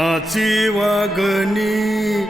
माची वागणी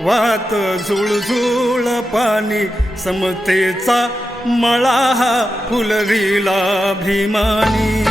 वात झुळझुळ पाणी समतेचा मळा हा फुलविला भीमानी.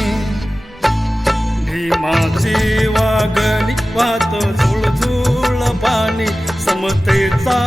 भीमाची वागणी वात झुळझुळ पाणी समतेचा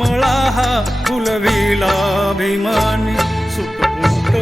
मळा हा फुलविला भीमानी. सुटबुट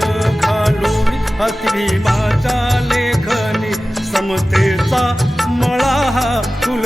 घालून हाती भीमाच्या लेखनी समतेचा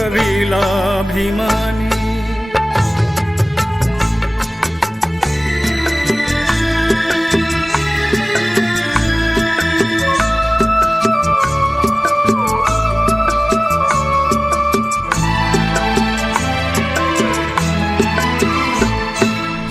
फुलविला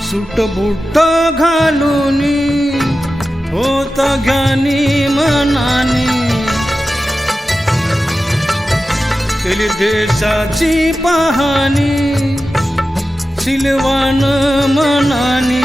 सुटबुट घालून होत ज्ञानी मनानी। केली देशाची पाहणी सिलवान मनानी.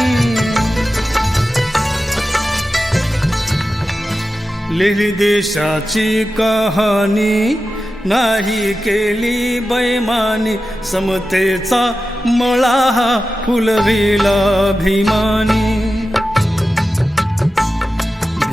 लिहिली देशाची कहाणी नाही केली बैमानी समतेचा मळा फुलविला भीमानी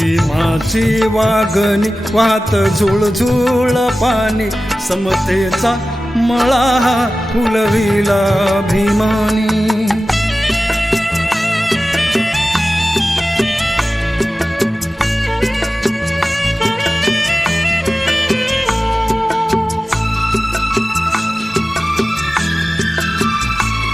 भीमाची वागणी वाहत झुळझुळ पाणी समतेचा मळा फुलविला भीमानी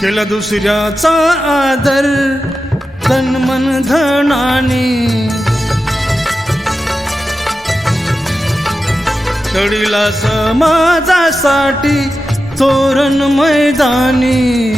केला दुसऱ्याचा आदर तन मन धनाने. तडीला समाजासाठी तोरण मैदानी.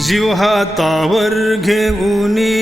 जीव हातावर घेऊनी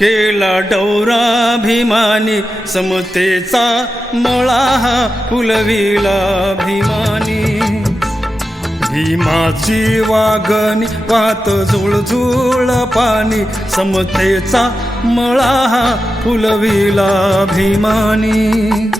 केला डौराभिमानी समतेचा मळा हा फुलविला भीमानी भीमाची वागणी वात झुळझुळ पाणी समतेचा मळा हा फुलविला भीमानी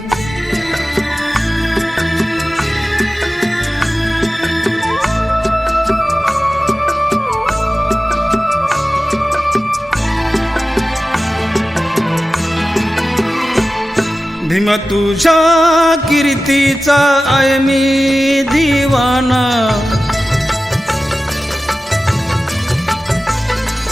भीम तुझ्या कीर्तीचा आयमी मी दिवाना.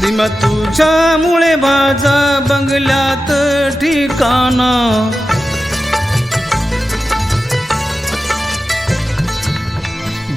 भीम तुझ्यामुळे माझा बंगल्यात ठिकाणा.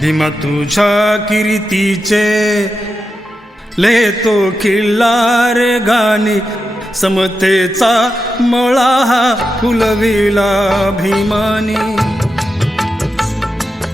भीम तुझ्या कीर्तीचे लेतो किल्लार गाणी. समतेचा मळा हा फुलविला भीमाने.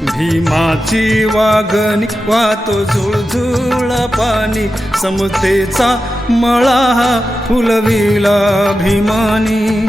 भीमाची वागणी वाहतो झुळझुळ पाणी. समतेचा मळा हा फुलविला भीमानी.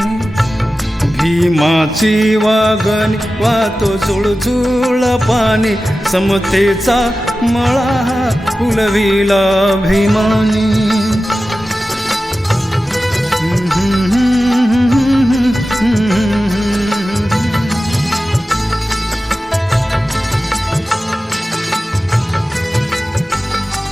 भीमाची वागणी वाहतो झुळझुळ पाणी. समतेचा मळा हा फुलविला भीमानी.